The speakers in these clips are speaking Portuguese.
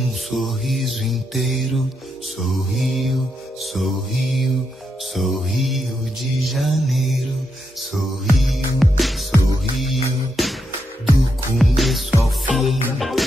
Um sorriso inteiro, sorrio, sorrio, sorrio de janeiro, sorrio, sorrio, do começo ao fim,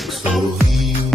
sorrio,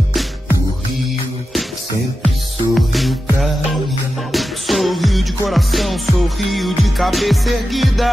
o rio sempre sorriu pra mim. Sorriu de coração, sorriu de cabeça erguida.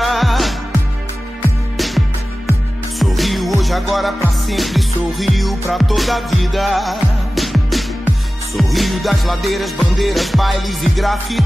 Sorriu hoje, agora, pra sempre, sorriu pra toda a vida. Sorriu das ladeiras, bandeiras, bailes e grafiteiros.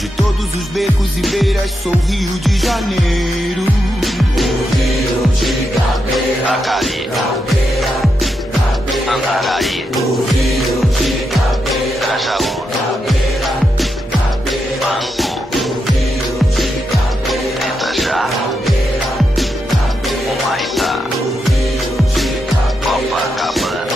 De todos os becos e beiras, sorriu de janeiro.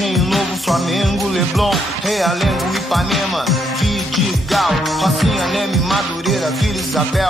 Novo, Flamengo, Leblon, Realengo, Ipanema, Vidigal, Rocinha, Leme, Madureira, Vila Isabel,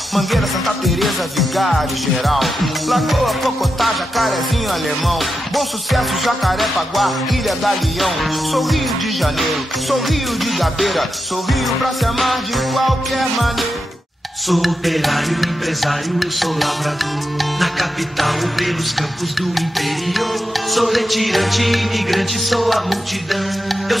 Mangueira, Santa Teresa, Vigário Geral, Lagoa, Cocotá, Jacarezinho, Alemão, Bom Sucesso, Jacarepaguá, Ilha da Leão, sou Rio de Janeiro, sou Rio de Gabeira, sou Rio pra se amar de qualquer maneira. Sou operário, empresário, eu sou lavrador. Na capital, nos campos do interior. Sou retirante, imigrante, sou a multidão. Eu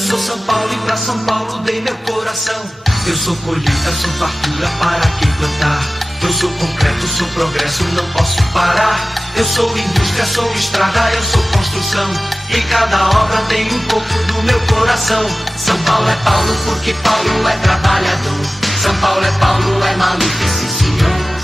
sou São Paulo e pra São Paulo dei meu coração. Eu sou colheita, sou fartura para quem plantar. Eu sou concreto, sou progresso, não posso parar. Eu sou indústria, sou estrada, eu sou construção. E cada obra tem um pouco do meu coração. São Paulo é Paulo porque Paulo é trabalhador. São Paulo é Paulo, é maluco, sim senhor.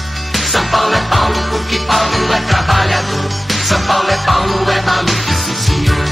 São Paulo é Paulo porque Paulo é trabalhador. São Paulo é Paulo, é maluco, sim senhor.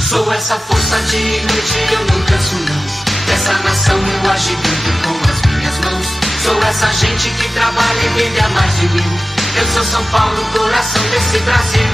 Sou essa força de noite, eu não canso não. Dessa nação eu agiganto com as minhas mãos. Sou essa gente que trabalha e vive a mais de mil. Eu sou São Paulo, coração desse Brasil.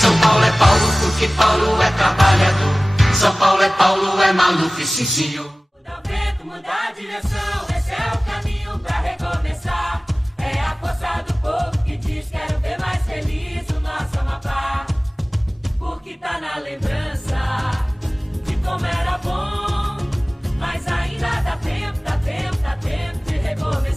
São Paulo é Paulo porque Paulo é trabalhador. São Paulo é Paulo, é maluco, sim senhor. Muda o vento, muda a direção. myself.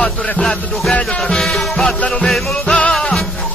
Bota o retrato do velho outra vez, bota no mesmo lugar.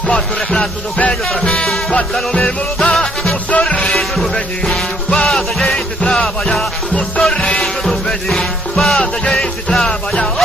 Bota o retrato do velho outra vez, bota no mesmo lugar. O sorriso do velhinho faz a gente trabalhar. O sorriso do velhinho faz a gente trabalhar.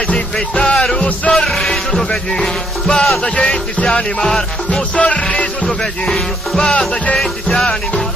Vais enfeitar o sorriso do velhinho. Faz a gente se animar. O sorriso do velhinho faz a gente se animar.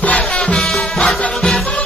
Vem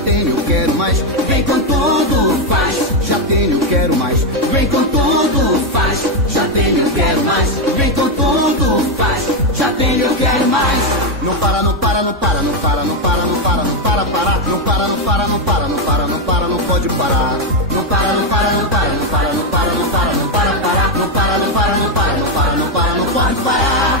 parar. Não para, não para, não para, não para, não para, não para, não para, parar. Não para, não para, não para, não para, não para, não pode parar.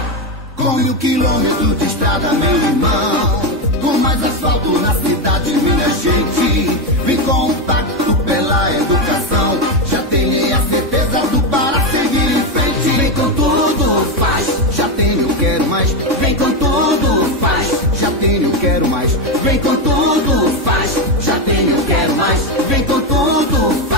Com mil quilômetros de estrada, meu irmão. Com mais asfalto na cidade, minha gente. Vem com o pacto pela educação.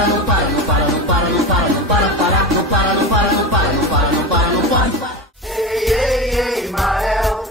Para, não para, não para, não para, não para, não para, não para. Não para, não para, não para, não para, não para, não parar. Ei, ei, ei, Mael,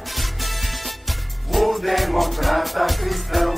o democrata cristão.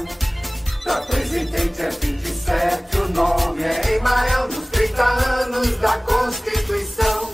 Da presidente é 27, o nome é Emael, dos 30 anos da Constituição.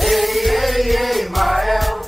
Ei, ei, ei, Mael,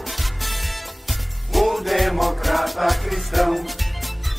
o democrata cristão.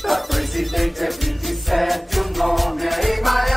Da presidente é 27, o nome é Emael,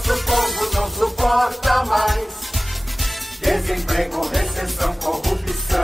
nosso povo não suporta mais desemprego, recessão, corrupção.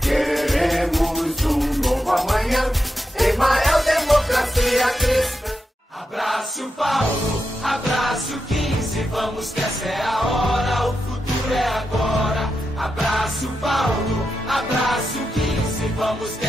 Queremos um novo amanhã. Emael, democracia cristã. Abraço Paulo, abraço 15, vamos que essa é a hora, o futuro é agora. Abraço Paulo, abraço 15, vamos que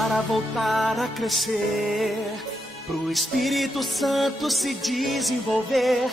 para voltar a crescer, pro Espírito Santo se desenvolver.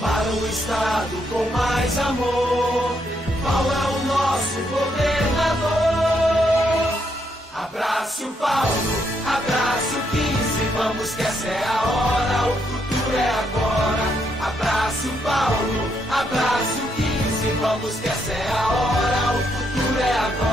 Para um Estado com mais amor, Paulo é o nosso governador. Abraço Paulo, abraço 15, vamos que essa é a hora, o futuro é agora. Abraço Paulo, abraço 15, vamos que essa é a hora, o futuro é agora.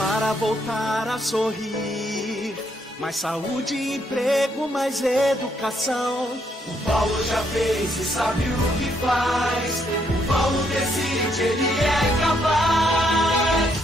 Para voltar a sorrir. Mais saúde, emprego, mais educação. O Paulo já fez e sabe o que faz. O Paulo decide, ele é capaz.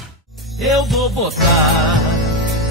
Eu vou votar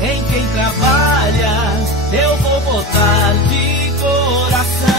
em quem trabalha. Eu vou votar de coração.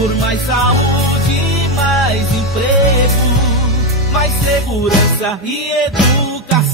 Por mais saúde, mais emprego, mais segurança e educação.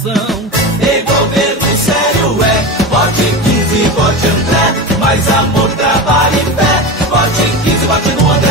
E governo sério é, vote 15, vote André. Mais amor, trabalho e fé, vote 15, vote no André.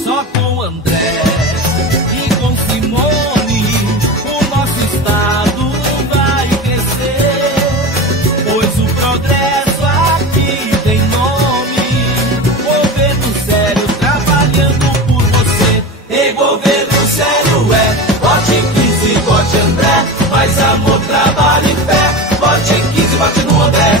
Vote 15, vote no André.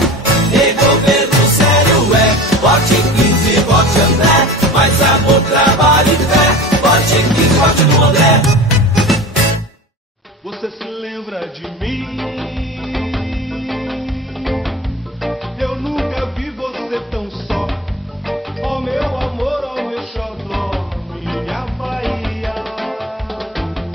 E governo sério é, vote 15, vote André. Mais amor, trabalho e fé, vote 15, vote no André.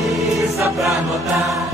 Clareza pra notar.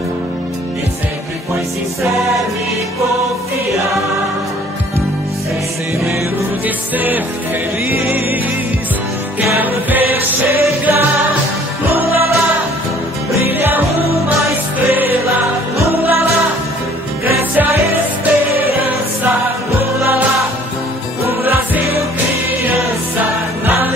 Quem sempre foi sincero e confiar. Sem medo de ser feliz. Quero ver chegar.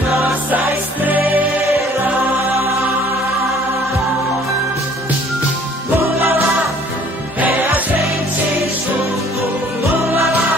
Nossa estrela. Lula lá, é a gente junto. Lula lá,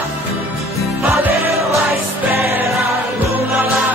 valeu a espera. Lula lá,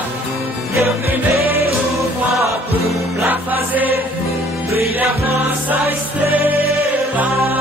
meu primeiro voto pra fazer brilhar nossa estrela.